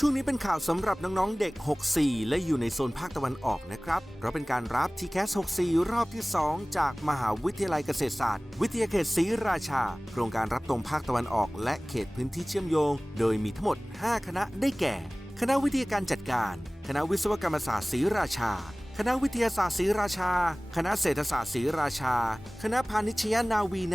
ช่วงนี้เป็นข่าวสำหรับน้องๆเด็ก 64 และอยู่ในโซนภาคตะวันออกนะครับ เพราะเป็นการรับทีแคส64 รอบที่ 2 จากมหาวิทยาลัยเกษตรศาสตร์ วิทยาเขตศรีราชา โครงการรับตรงภาคตะวันออก และเขตพื้นที่เชื่อมโยง โดยมีทั้งหมด 5 คณะได้แก่ คณะวิทยาการจัดการ คณะวิศวกรรมศาสตร์ศรีราชา คณะวิทยาศาสตร์ศรีราชา คณะเศรษฐศาสตร์ศรีราชา คณะพาณิชยนาวีน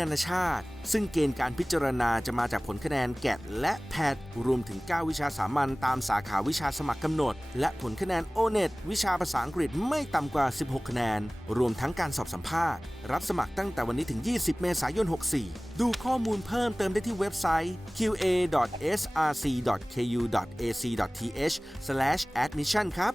านาชาติ ซึ่งเกณฑ์การพิจารณาจะมาจากผลคะแนนแกดและแพดรวมถึง 9 วิชาสามัญตามสาขาวิชาสมัครกำหนด และผลคะแนนโอเน็ตวิชาภาษาอังกฤษไม่ต่ำกว่า 16 คะแนน รวมทั้งการสอบสัมภาษณ์ รับสมัครตั้งแต่วันนี้ถึง 20 เมษายน 64 ดูข้อมูลเพิ่มเติมได้ที่เว็บไซต์ qa.src.ku.ac.th/admission ครับ